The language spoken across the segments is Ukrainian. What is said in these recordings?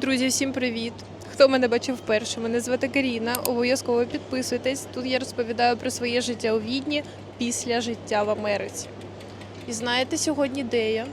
Друзі, всім привіт! Хто мене бачив вперше? Мене звати Каріна. Обов'язково підписуйтесь. Тут я розповідаю про своє життя у Відні після життя в Америці. І знаєте сьогодні де я?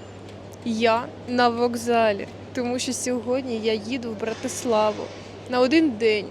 Я на вокзалі, тому що сьогодні я їду в Братиславу на один день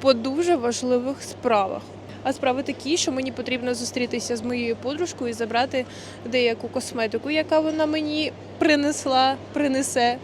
по дуже важливих справах. А справи такі, що мені потрібно зустрітися з моєю подружкою і забрати деяку косметику, яка вона мені принесла, принесе.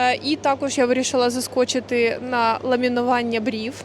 Е, І також я вирішила заскочити на ламінування брів.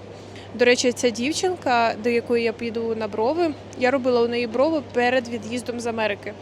До речі, ця дівчинка, до якої я піду на брови, я робила у неї брови перед від'їздом з Америки.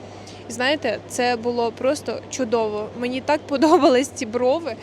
І знаєте, це було просто чудово. Мені так подобались ці брови.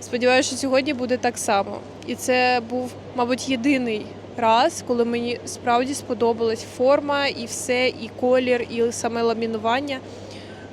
Сподіваюся, що сьогодні буде так само. І це був, мабуть, єдиний раз, коли мені справді сподобалась форма і все, і колір, і саме ламінування.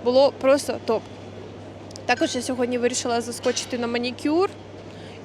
Було просто топ. Також я сьогодні вирішила заскочити на манікюр.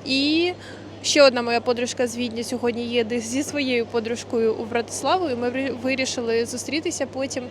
І ще одна моя подружка з Відня сьогодні їде зі своєю подружкою у Братиславу. І ми вирішили зустрітися потім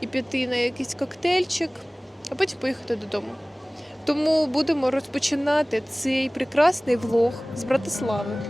і піти на якийсь коктейльчик, а потім поїхати додому. Тому будемо розпочинати цей прекрасний влог з Братислави.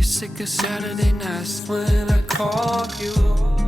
Off sick of Saturday nights when I call. You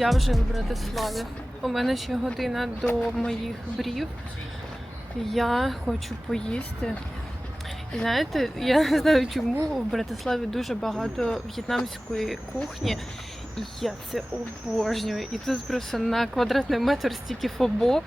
Я вже в Братиславі. У мене ще година до моїх брів. Я хочу поїсти. І знаєте, я не знаю чому в Братиславі дуже багато в'єтнамської кухні. І я це обожнюю. І тут просто на квадратний метр стільки фобо.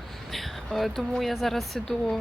Е, Тому я зараз іду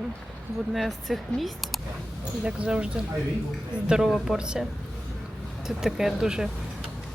в одне з цих місць, як завжди. Здорова порція. Тут таке дуже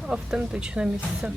автентичне місце.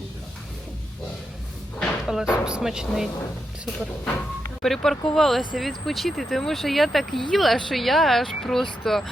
Але суп смачний. Супер. Перепаркувалася відпочити, тому що я так їла, що я аж просто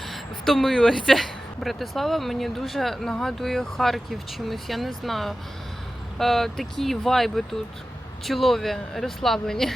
втомилася. Братислава мені дуже нагадує Харків чимось, я не знаю. Е, такі вайби тут. Чолові, розслаблені.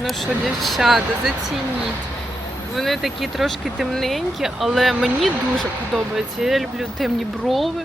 Ну що, дівчата, зацініть. Вони такі трошки темненькі, але мені дуже подобається. Я люблю темні брови.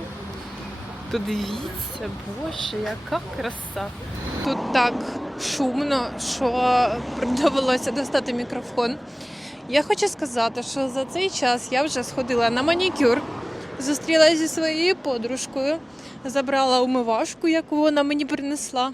То дивіться, боже, яка краса. Тут так шумно, що довелося достати мікрофон. Я хочу сказати, що за цей час я вже сходила на манікюр, зустрілася зі своєю подружкою, забрала умивашку, яку вона мені принесла.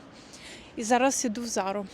І зараз іду в Зару.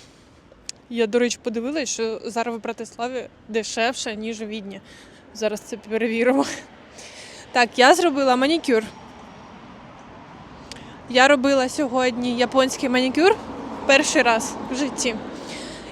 Я, до речі, подивилась, що Зара в Братиславі дешевша, ніж у Відні. Зараз це перевіримо. Так, я зробила манікюр. Я робила сьогодні японський манікюр перший раз в житті.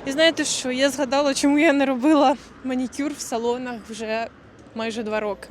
І знаєте що? Я згадала, чому я не робила манікюр в салонах вже майже два роки.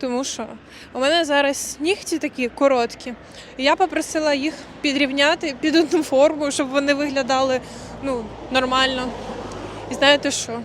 Тому що у мене зараз нігті такі короткі. І я попросила їх підрівняти під одну форму, щоб вони виглядали ну, нормально. І знаєте що?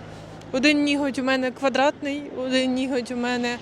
Один ніготь у мене квадратний, один ніготь у мене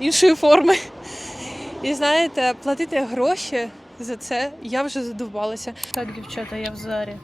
іншої форми. І знаєте, платити гроші за це я вже задовбалася. Так, дівчата, я в зарі.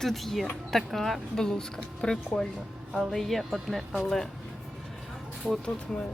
Тут є така блузка, прикольно. Але є одне але. Отут ми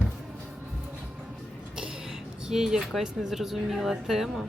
є якась незрозуміла тема.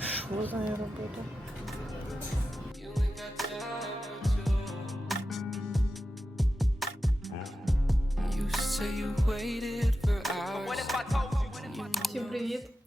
Що з нею робити?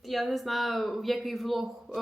Я не знаю, в який влог е,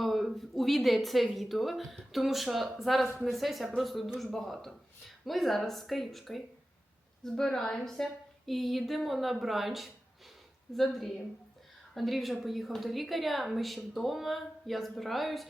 увійде це відео, тому що зараз несеться просто дуже багато. Ми зараз з Каюшкою збираємося і їдемо на бранч з Андрієм. Андрій вже поїхав до лікаря, ми ще вдома, я збираюсь.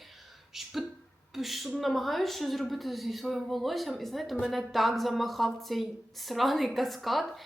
Намагаюся щось зробити зі своїм волоссям, і знаєте, мене так замахав цей сраний каскад.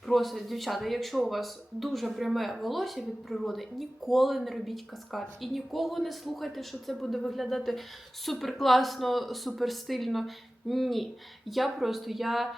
Просто, дівчата, якщо у вас дуже пряме волосся від природи, ніколи не робіть каскад. І нікого не слухайте, що це буде виглядати супер класно, супер стильно. Ні. Я просто я.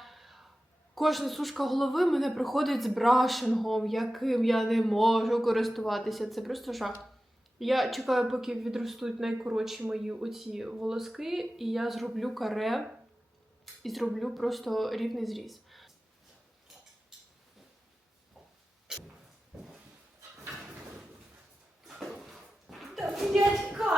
Кожна сушка голови мене приходить з брашингом, яким я не можу користуватися. Це просто жах. Я чекаю, поки відростуть найкоротші мої оці волоски, і я зроблю каре і зроблю просто рівний зріз.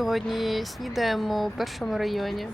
Сьогодні снідаємо у першому районі.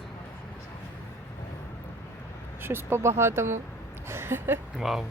Щось по-багатому. Вау.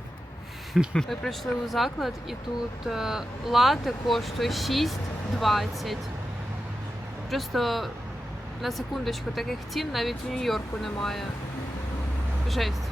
Ми прийшли у заклад і тут е, лати коштує 6,20. Просто на секундочку таких цін навіть у Нью-Йорку немає. Жесть.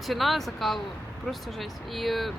Ціна за каву. Просто жесть. І е,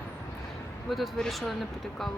ми тут вирішили не пити каву.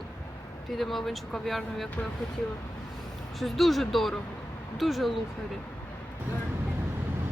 Підемо в іншу кав'ярню, в яку я хотіла. Щось дуже дорого, дуже лухарі.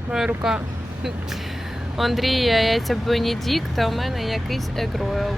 Моя рука. У Андрія яйця Бенедикт, а у мене якийсь егройл.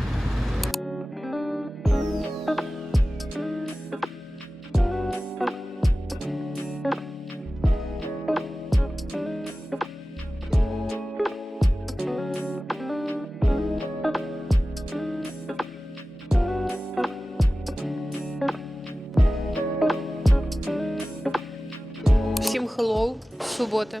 Всім хеллоу, суботи.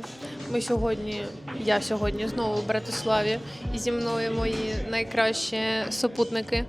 Ми сьогодні, я сьогодні знову в Братиславі, і зі мною мої найкращі супутники.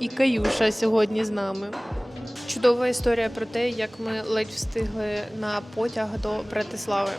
І Каюша сьогодні з нами. Чудова історія про те, як ми ледь встигли на потяг до Братислави.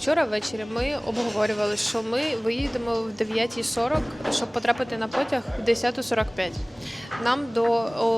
Вчора ввечері ми обговорювали, що ми виїдемо в 9.40, щоб потрапити на потяг в 10.45. Нам до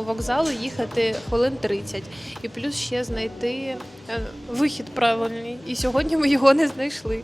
вокзалу їхати хвилин 30 і плюс ще знайти е, вихід правильний. І сьогодні ми його не знайшли.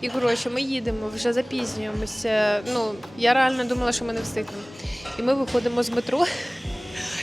І коротше, ми їдемо, вже запізнюємося. Ну, я реально думала, що ми не встигнемо. І ми виходимо з метро.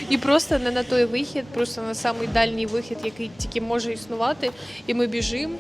І просто не на той вихід, просто на самий дальній вихід, який тільки може існувати. І ми біжимо.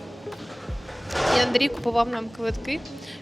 І Андрій купував нам квитки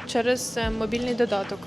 через е, мобільний додаток.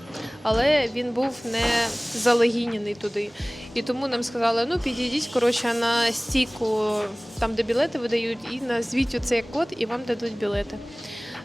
Але він був не залегінений туди. І тому нам сказали: ну підійдіть коротше на стійку, там де білети видають, і назвіть оцей код, і вам дадуть білети.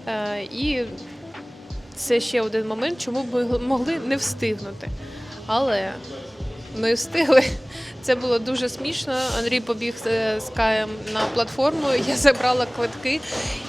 Е, і це ще один момент, чому ми могли не встигнути. Але ми встигли. Це було дуже смішно. Андрій побіг е, з Каєм на платформу. Я забрала квитки,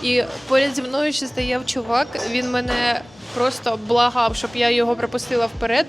і поряд зі мною ще стояв чувак. Він мене просто благав, щоб я його пропустила вперед.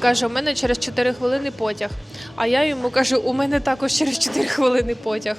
Каже, у мене через 4 хвилини потяг. А я йому кажу, у мене також через 4 хвилини потяг.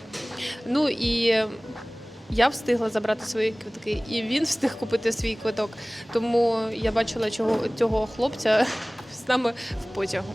Ну і я встигла забрати свої квитки, і він встиг купити свій квиток. Тому я бачила цього, цього хлопця з нами в потягу.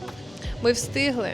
Ми встигли,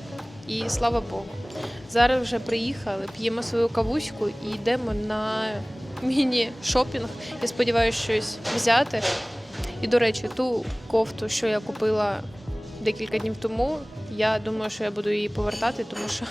і слава Богу. Зараз вже приїхали, п'ємо свою кавуську і йдемо на міні-шопінг. Я сподіваюся, щось взяти. І, до речі, ту кофту, що я купила декілька днів тому, я думаю, що я буду її повертати, тому що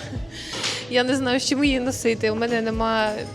я не знаю, з чим її носити. У мене немає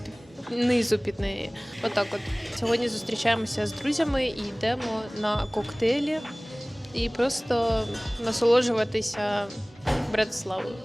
низу під неї. Отак от. Сьогодні зустрічаємося з друзями і йдемо на коктейлі і просто насолоджуватися Братиславою.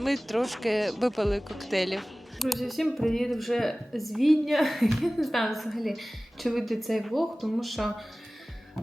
Ми трошки випили коктейлів. Друзі, всім привіт вже з Відня. Я не знаю взагалі, чи вийде цей влог, тому що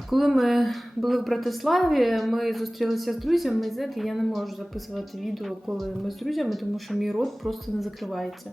коли ми були в Братиславі, ми зустрілися з друзями. І знаєте, я не можу записувати відео, коли ми з друзями, тому що мій рот просто не закривається.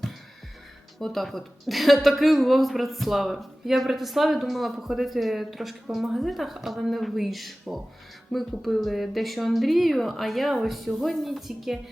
Отак от. Такий влог з Братислави. Я в Братиславі думала походити трошки по магазинах, але не вийшло. Ми купили дещо Андрію, а я ось сьогодні тільки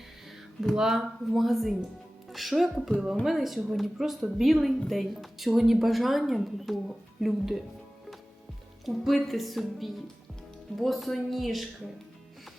була в магазині. Що я купила? У мене сьогодні просто білий день. Сьогодні бажання було, люди, купити собі босоніжки.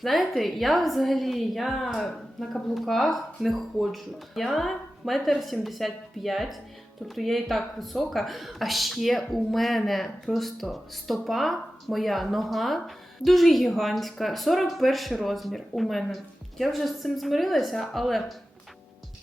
Знаєте, я взагалі я на каблуках не ходжу. Я метр сімдесят п'ять, тобто я і так висока. А ще у мене просто стопа, моя нога дуже гігантська, 41 розмір у мене. Я вже з цим змирилася, але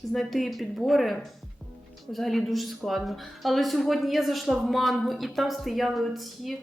знайти підбори взагалі дуже складно. Але сьогодні я зайшла в манго, і там стояли оці,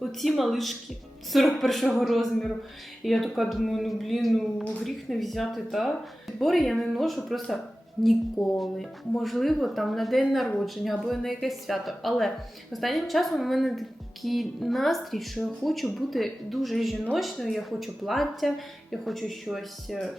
оці малишки 41-го розміру. І я така думаю, ну блін, ну гріх не взяти, та підбори я не ношу просто ніколи. Можливо, там на день народження або на якесь свято. Але останнім часом у мене такий настрій, що я хочу бути дуже жіночною, я хочу плаття, я хочу щось. е,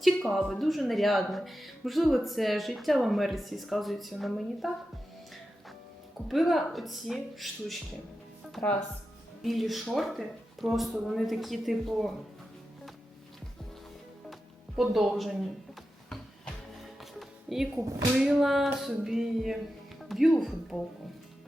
Цікаве, дуже нарядне. Можливо, це життя в Америці сказується на мені так. Купила оці штучки. Раз. Білі шорти. Просто вони такі, типу, подовжені. І купила собі білу футболку.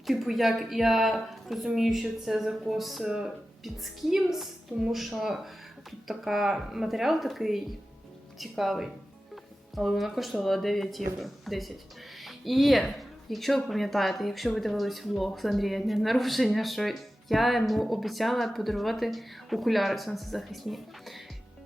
Типу, як я розумію, що це закос е, під Skims, тому що тут така матеріал такий цікавий. Але вона коштувала 9 євро 10. І якщо ви пам'ятаєте, якщо ви дивились влог з Андрія дня народження, що я йому обіцяла подарувати окуляри сонцезахисні.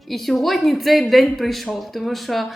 І сьогодні цей день прийшов, тому що е,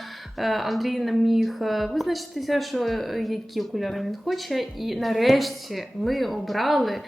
Андрій не міг е, визначитися, що е, які окуляри він хоче. І нарешті ми обрали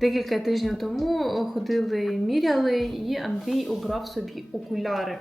декілька тижнів тому, ходили, міряли, і Андрій обрав собі окуляри.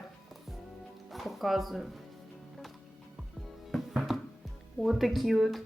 Показую. От такі от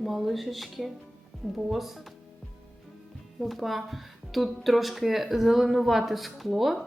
малишечки, бос. Опа. Тут трошки зеленувате скло.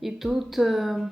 І тут е,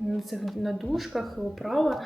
на цих надушках і оправа.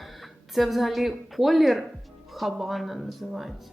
Це взагалі колір Хавана називається.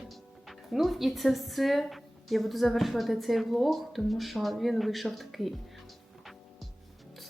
Ну і це все. Я буду завершувати цей влог, тому що він вийшов такий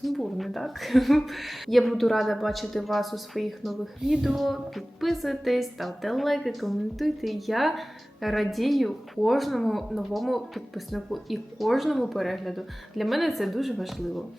сумбурний, так? Я буду рада бачити вас у своїх нових відео. Підписуйтесь, ставте лайки, коментуйте. Я радію кожному новому підписнику і кожному перегляду. Для мене це дуже важливо.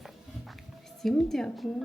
Всім дякую!